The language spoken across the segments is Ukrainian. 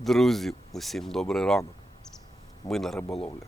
Друзі, усім добрий ранок. Ми на риболовлі.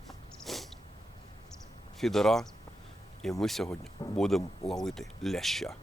Фідера, і ми сьогодні будемо ловити ляща.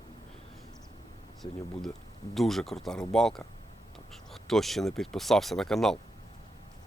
Сьогодні буде дуже крута рибалка. Так що, хто ще не підписався на канал,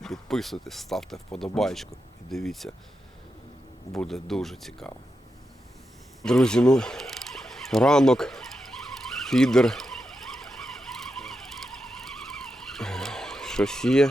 підписуйтесь, ставте вподобайку і дивіться, буде дуже цікаво. Друзі, ну ранок, фідер. Є.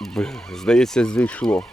Б, здається, зійшло.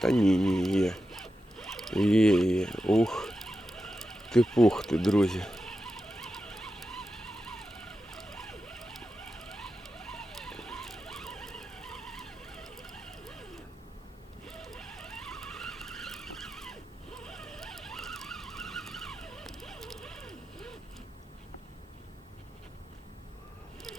Та ні, ні, є. Є, є. Ух. Ти пух ти, друзі.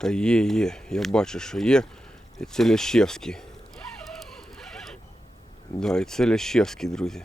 Та є, є. Я бачу, що є. І це Лящевський. Да, і це Лящевський, друзі.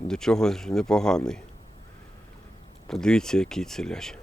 До чого непоганий. Подивіться, який це лящ.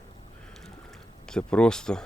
Це просто.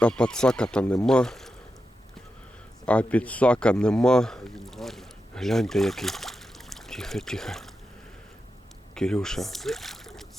А пацака то нема. А підсака нема. Гляньте який. Тихо, тихо. Кирюша.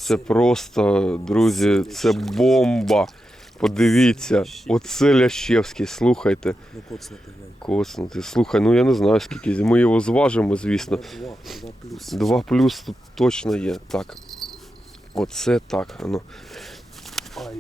Це просто, друзі, це бомба. Подивіться, оце Лящевський, слухайте. Ну коцнути. Слухай, ну я не знаю скільки. Ми його зважимо, звісно. Два, два плюс. Тут точно є. Так. Оце так. Воно. Ай.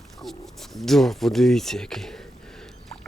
Да, подивіться який.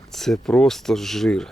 Це просто жир.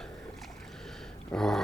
А.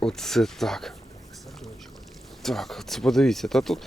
Оце так. Так, оце подивіться, та тут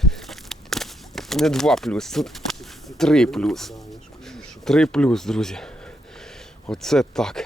не 2 плюс, тут 3 плюс. 3 плюс, друзі. Оце так.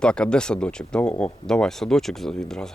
Так, а де садочок? Давай, о, давай садочок відразу.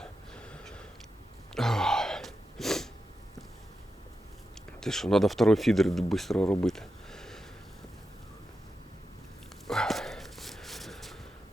Ти що, треба второй фідер швидко робити.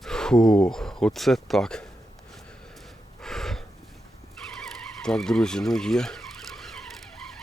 Фу, оце так. Так, друзі, ну є.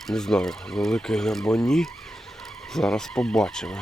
Не знаю, великий або ні. Зараз побачимо.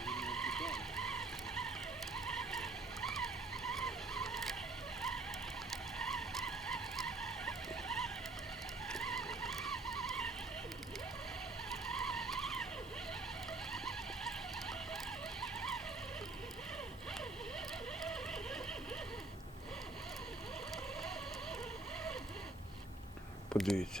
Подивіться.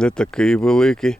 Не такий великий,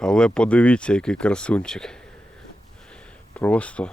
але подивіться, який красунчик. Просто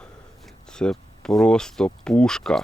це просто пушка.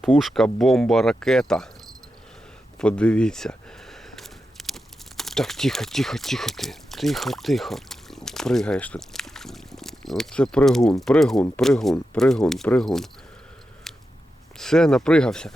Пушка, бомба, ракета. Подивіться. Так, тихо, тихо, тихо ти. Тихо, тихо. Пригаєш тут. Оце пригун, пригун, пригун, пригун, пригун. Все, напригався.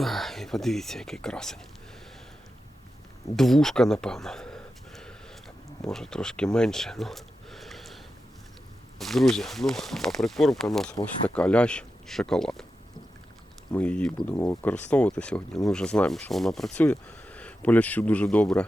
Ах, І подивіться, який красень. Двушка, напевно. Може трошки менше. Ну. Друзі, ну, а прикормка у нас ось така лящ шоколад. Ми її будемо використовувати сьогодні. Ми вже знаємо, що вона працює. По лящу дуже добре.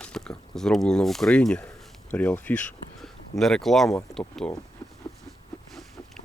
Ось така зроблена в Україні. Real Fish. Не реклама, тобто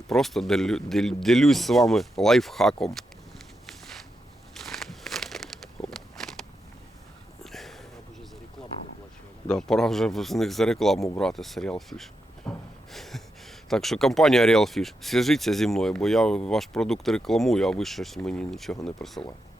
просто делю- дель- ділюсь з вами лайфхаком. я б вже за рекламу не плачу. Да, пора вже з них за рекламу брати серіал Fish. Так що компанія Real Fish, зв'яжіться зі мною, бо я ваш продукт рекламую, а ви щось мені нічого не присилаєте.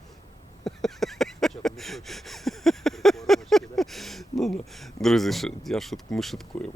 Ну, да. Друзі, я шут, ми шуткуємо.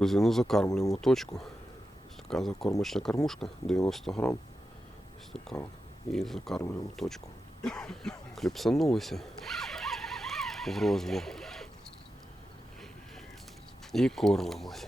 Ну закармлюємо точку. Ось така закормочна кормушка, 90 грам. Ось така. І закармлюємо точку. Кліпсанулися в розмір. І кормимось.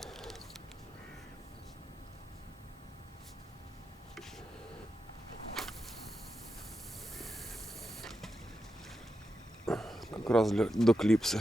Якраз для, до кліпси.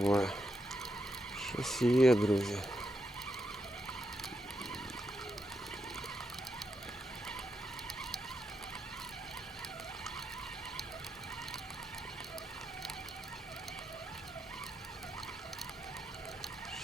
Давай. Щось є, друзі.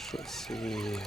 Щось є.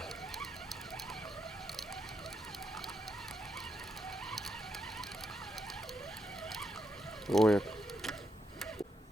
Ой,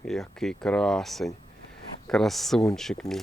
як... який красень. Красунчик мій.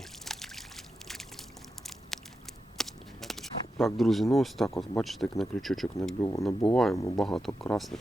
Так, друзі, ну ось так от, бачите, як на крючочок набуваємо, багато красних.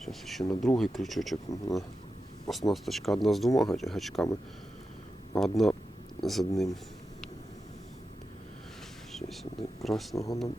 Зараз ще на другий крючочок. Оснасточка одна з двома гачками, а одна з одним. Ще сюди красного нам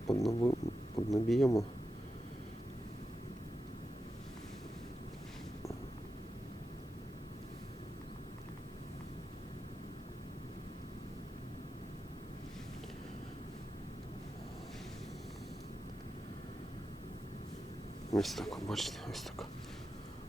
Ось так, бачите, ось така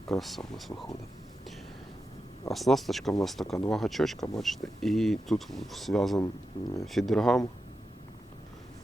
краса у нас виходить. Оснасточка в нас така, два гачочка, бачите, і тут зв'язан фідергам.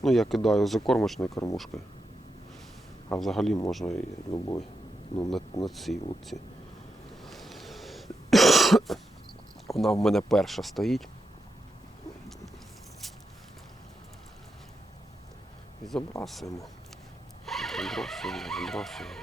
Ну, я кидаю за кормочною кормушкою. А взагалі можна і любой. Ну, на, на цій вудці. Вона в мене перша стоїть. І забрасуємо. Забрасуємо, забрасуємо.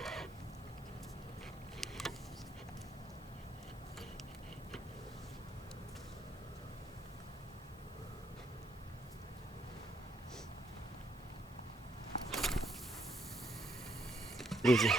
Друзі,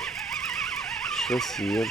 щось є.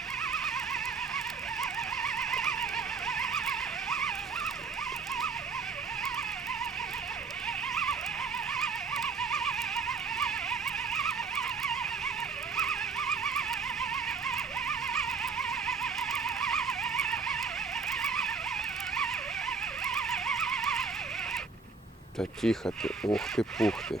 Та тихо ти, ох ти пух ти.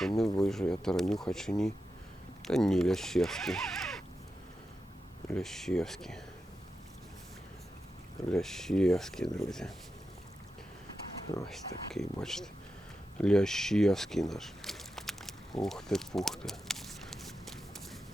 Та не вижу я таранюха чи ні. Та ні, Лящевський. Лящевський. Лящевський, друзі. Ось такий, бачите. Лящевський наш. Ух ти, пух ти.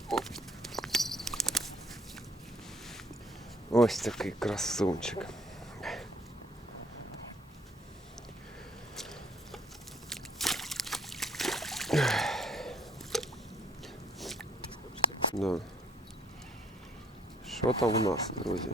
Оп. Ось такий красунчик. Що там у нас, друзі?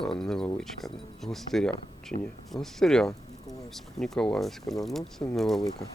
А, невеличка. Густиря, чи ні? Густиря. Ніколаївська. Ніколаївська, да. Ну це невелика.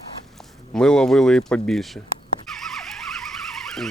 Ми ловили і побільше.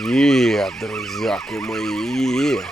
Є, друзяки мої, є.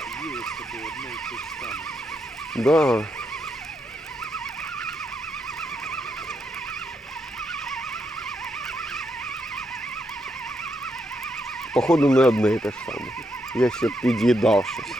Да. Походу не одне і те ж саме. Я ще під'їдав щось.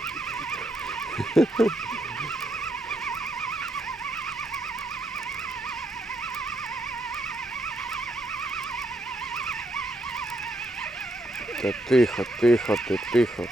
Та тихо, тихо, ти, тихо.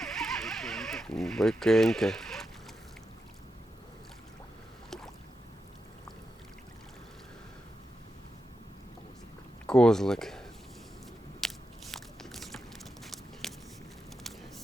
Бикеньке. Козлик.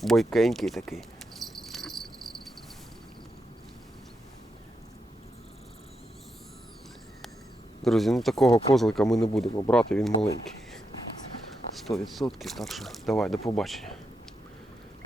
Бойкенький такий. Друзі, ну такого козлика ми не будемо брати, він маленький. 100%, так що давай, до побачення.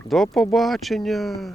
До побачення.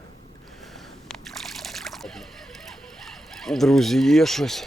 Друзі, є щось.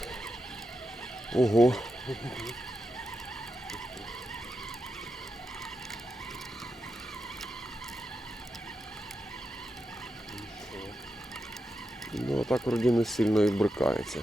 Ого. Ну, а так вроді не сильно і брикається.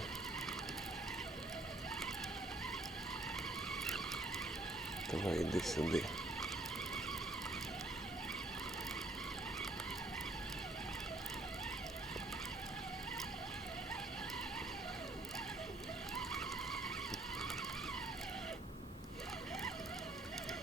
Давай іди сюди.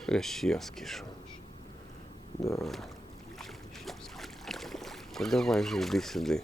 Лящевський що. Да. Давай же йди сюди.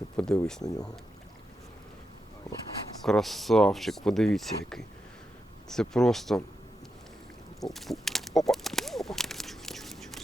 Ти подивись на нього. Красавчик, подивіться який. Це просто. Опа! Опа!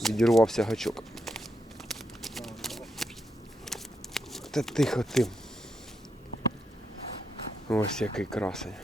Відірвався гачок. Та тихо ти. Ось який красень.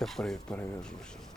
Я пере- перев'яжу зараз.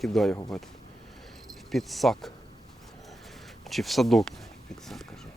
Кидай його в этот. Підсак. Чи в садок. під підсак кажу.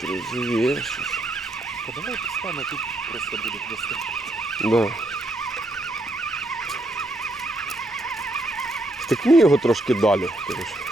Друзі, Подавай стане тут просто буде достатньо. Да. Втикни його трошки далі, Кирюш.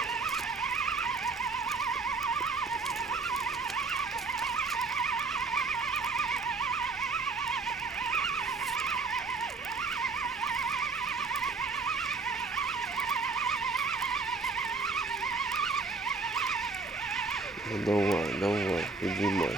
Ну давай, давай, піднімайся.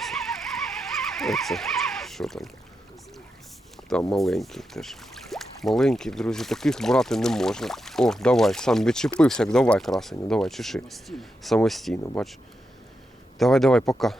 Оце, що там? Там маленький теж. Маленький, друзі, таких брати не можна. О, давай, сам відчепився, давай, красеню, давай, чеши. На стіну. Самостійно, бач. Давай, давай, пока.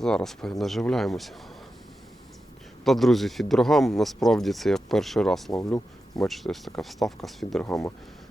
Зараз перенаживляємося. Та, друзі, фідергам, насправді це я перший раз ловлю. Бачите, ось така вставка з фідергама.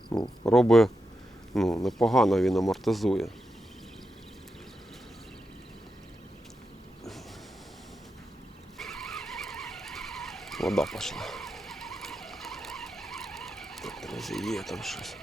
Ну, робить ну, непогано, він амортизує. Вода пішла. Так, друзі, є там щось.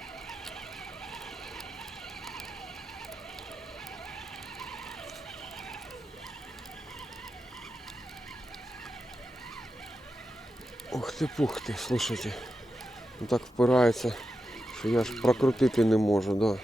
Ух ти, пух ти, слушайте. Ну так впирається, що я ж прокрутити не можу, да.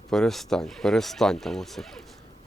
Перестань, перестань там оце.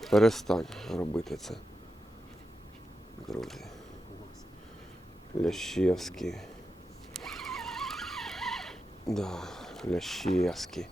Перестань робити це. Друзі. Лящевський. Да, Лящевський.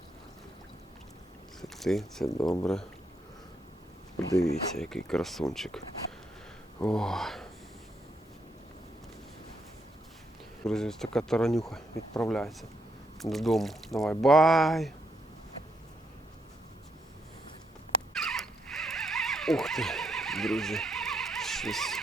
Це ти, це добре. Подивіться, який красунчик. О. Друзі, ось така таранюха відправляється додому. Давай, бай! Ух ти, друзі, щось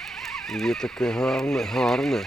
є таке гарне, гарне.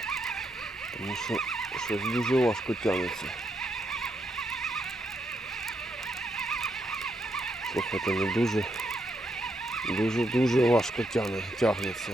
Тому що щось дуже важко тягнеться. Слухайте, не дуже, дуже-дуже важко тягне, тягнеться.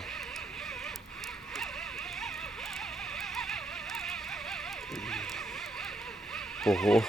Ого.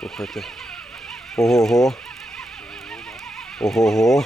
Слухайте. Ого-го. Ого-го.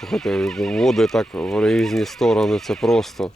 Слухайте, води так в різні сторони, це просто.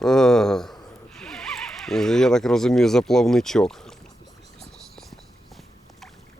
А, я так розумію, заплавничок.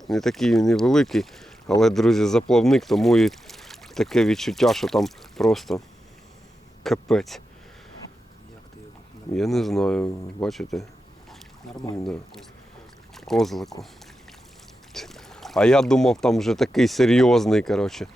Не такий він і великий, але, друзі, заплавник, тому і таке відчуття, що там просто капець. Як ти його? Я не знаю, бачите, Нормально. Да. Козлик, козлик. козлику. А я думав, там вже такий серйозний, коротше,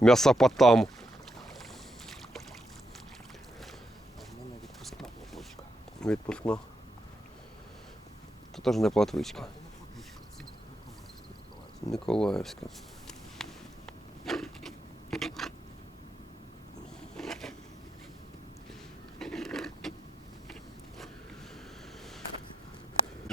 м'ясопотам. В мене відпускна платочка. Відпускна. Тут теж не платвичка. Николаївська.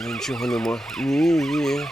нічого нема. Ні, є.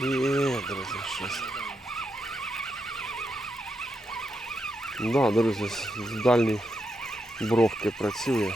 Є, друзі, щось. Да, друзі, з дальній бровки працює.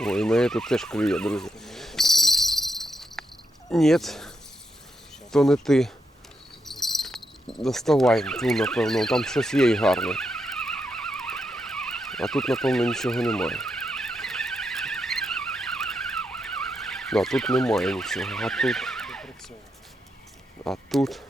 Ой, на эту теж клює, друзі. Ні, то не ти. Доставай, ну напевно, там щось є і гарне. А тут напевно нічого немає. Да, тут немає нічого. А тут. А тут.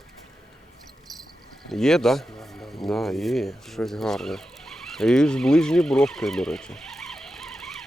Є, так? Да? Да, є, щось гарне. І з ближні бровки, до речі.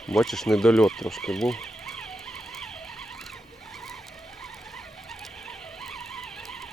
Бачиш, недольот трошки був.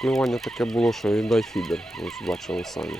Клювання таке було, що і дай фідер, ж бачили самі.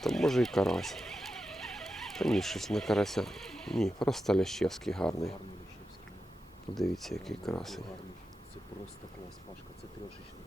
Та може і карась. Та ні, щось не карася. Ні, просто Лящевський гарний. Подивіться, який красень. Це просто клас, Пашка. Це трьошечний.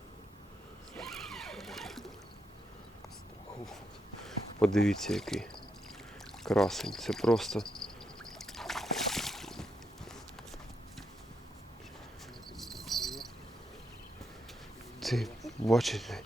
Подивіться, який красень. Це просто. Ти бачите?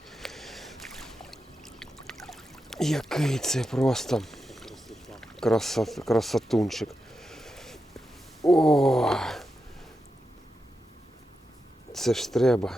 Який це просто краса, красотунчик. О! Це ж треба.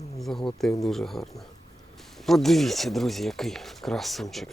Ну, Заглотив дуже гарно. Подивіться, друзі, який красунчик.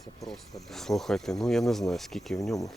Слухайте, ну я не знаю скільки в ньому.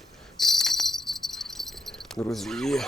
Друзі, є.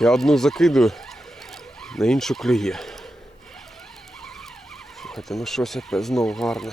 Я одну закидую, на іншу клює. Слухайте, ну щось опять знов гарне.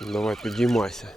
Давай підіймайся.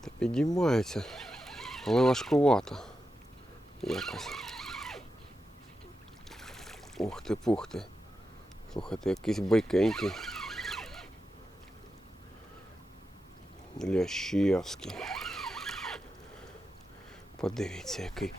Та підіймається, але важкувато якось. Ух ти, пух ти. Слухайте, якийсь байкенький. Лящевський. Подивіться, який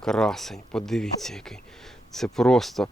красень, подивіться, який. Це просто,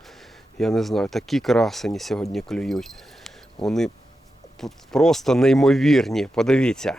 я не знаю, такі красені сьогодні клюють. Вони просто неймовірні. Подивіться,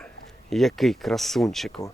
який красунчику.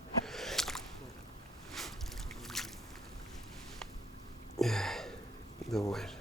Давай.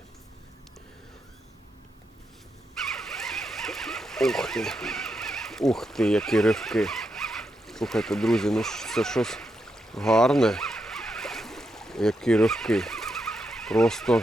Ух ти. Ух ти, які ривки. Слухайте, друзі, ну це щось гарне. Які ривки. Просто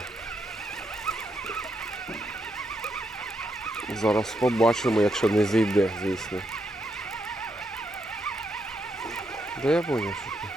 зараз побачимо, якщо не зійде, звісно. Да я понял, що ти.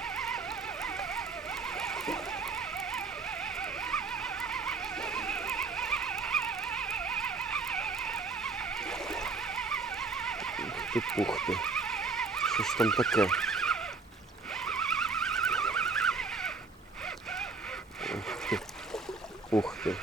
Ух ти пух. Що ж там таке? Ух ти. Ух ти.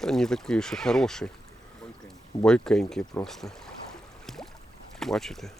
Та не такий ще хороший. Бойкенький просто. Бачите?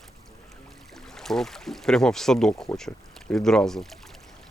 Оп, прямо в садок хоче. Відразу.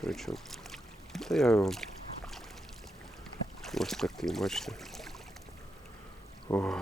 Причому. Та я його. Ось такий, бачите. О,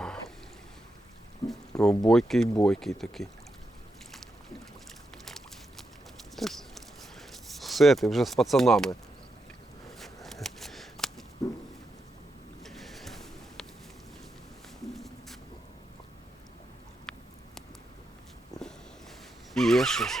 О бойкий, бойкий такий. Все, ти вже з пацанами. Є щось.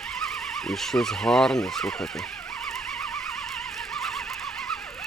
І щось гарне, слухайте.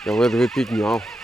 Я ледве підняв.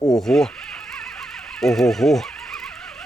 Ого! Ого-го!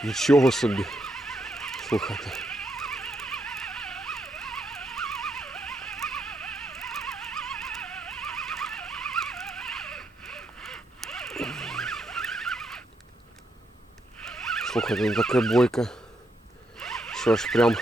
Нічого собі. Слухайте. Слухайте, ну таке бойке. Що ж прям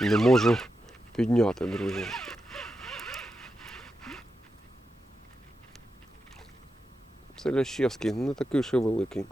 не можу підняти, друзі. Це Лящевський, не такий ще великий.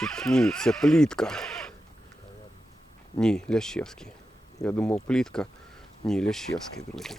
Чи ні, це плітка. Ні, Лящевський. Я думав плітка. Ні, Лящевський, друзі.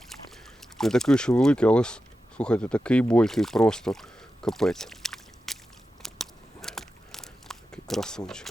Не такий ще великий, але с- слухайте, такий бойкий просто капець. Такий красунчик.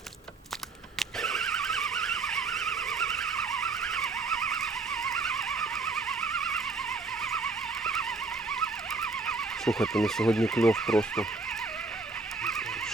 Слухайте, на сьогодні кльов просто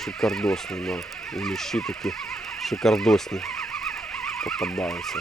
шикардосний, да. І ліщі такі шикардосні попадаються.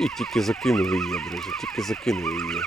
І тільки закинули її, друзі, тільки закинули її.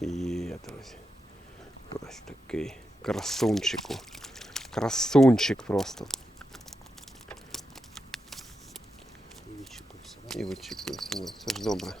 Є, друзі. Ось такий красунчику. Красунчик просто. І відчепився, да? І вичепився. Ну, це ж добре.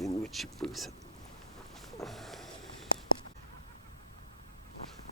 Він вичепився.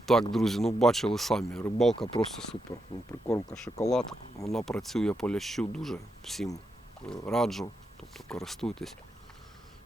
Так, друзі, ну бачили самі, рибалка просто супер. Ну, прикормка шоколад. Вона працює по лящу дуже всім е, раджу. Тобто користуйтесь.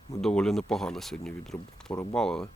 Ми доволі непогано сьогодні від порибалили.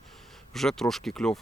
Вже трошки кльов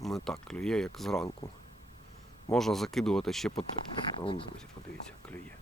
не так клює, як зранку. Можна закидувати ще по три. Вон, друзі, подивіться, клює.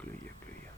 Клює, клює.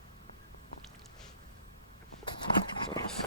Зараз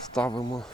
ставимо.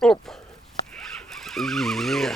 Оп! Є.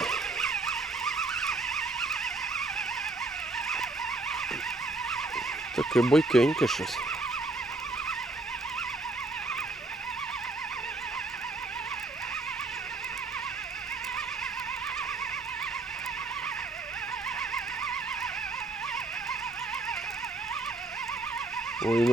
Таке бойкеньке щось.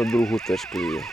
На другу теж клює.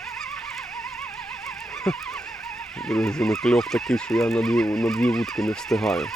Друзі, ну кльов такий, що я на дві, на дві вудки не встигаю.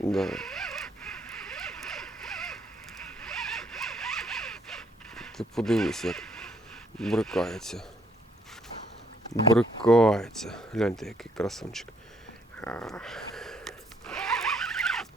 Да. Ти подивись, як брикається. Брикається. Гляньте, який красунчик.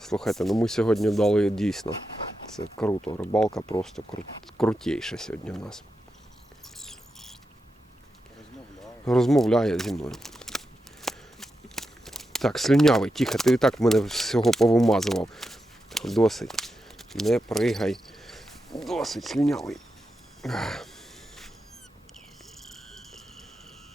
Слухайте, ну ми сьогодні дали дійсно. Це круто. Рибалка просто кру... крутейша сьогодні у нас. Розмовляє. Розмовляє зі мною. Так, слюнявий, тихо, ти і так мене всього повимазував. Досить. Не пригай. Досить слюнявий.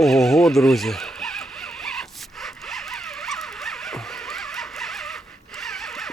Ого, друзі.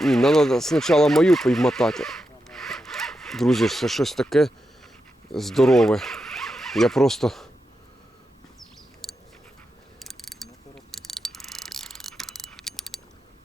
Ні, треба спочатку мою підмотати. Друзі, це щось таке здорове. Я просто.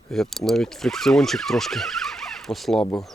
Я навіть фрикціончик трошки послабив.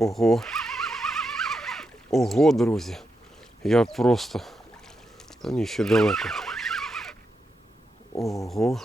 Ого. Ого, друзі. Я просто. Та ні, ще далеко. Ого.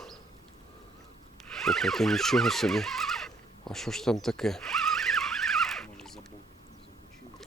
Слухайте, нічого собі. А що ж там таке?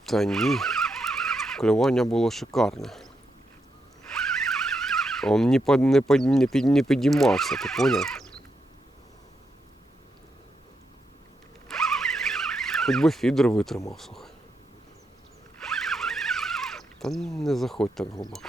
Та ні. Клювання було шикарне. Он не, под, не, под, не, не підіймався, ти поняв? Хоч би фідер витримав, слухай. Та не заходь так глибоко.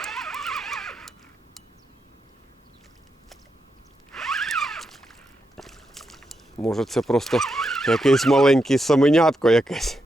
Може це просто якийсь маленький саменятко якесь.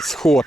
Сход.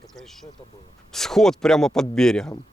Так а що це було? Сход прямо під берегом.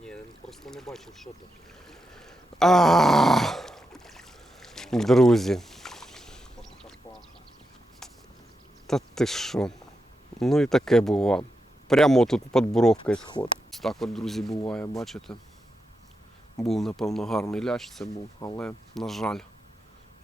Ні, я просто не бачив, що це. А, друзі, та ти що? Ну і таке бува. Прямо тут під бровкою сход. Так от, друзі, буває, бачите? Був, напевно, гарний лящ це був, але, на жаль,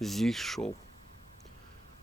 зійшов.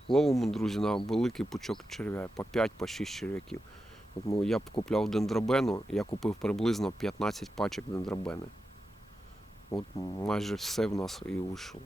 Ловимо, друзі, на великий пучок черв'я, по 5 по 6 черв'яків. От я купляв дендробену, я купив приблизно 15 пачок дендробени. От майже все в нас і вийшло.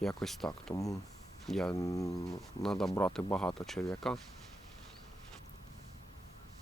Якось так. Тому я треба брати багато черв'яка.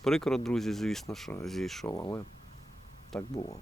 Прикро, друзі, звісно, що зійшов, але так було.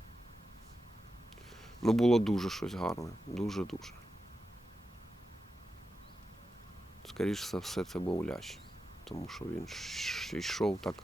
Ну було дуже щось гарне. Дуже-дуже. Скоріше за все, це був лящ. Тому що він йшов так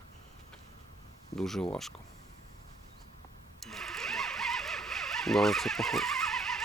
дуже важко. Да, це похоже.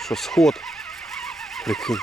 Що сход? Прикинь.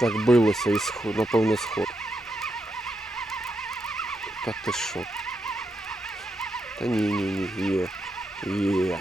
Так билося і сход, напевно, сход. Та ти що? Та ні, ні, ні, є. Є.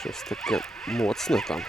Щось таке моцне там.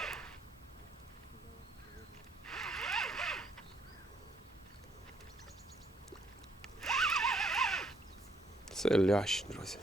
Це лящ, друзі.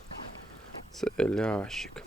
Це лящик.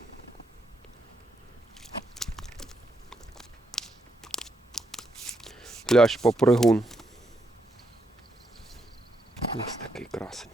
Лящ попригун. Ось такий красень.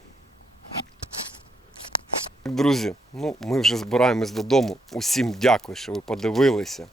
Друзі, ну ми вже збираємось додому. Усім дякую, що ви подивилися.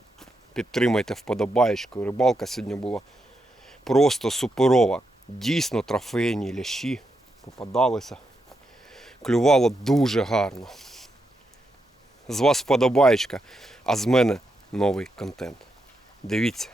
Підтримайте вподобаєчкою. Рибалка сьогодні була просто суперова. Дійсно трофейні лящі попадалися. Клювало дуже гарно. З вас вподобаєчка, а з мене новий контент. Дивіться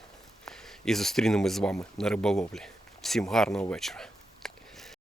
і зустрінемось з вами на риболовлі. Всім гарного вечора.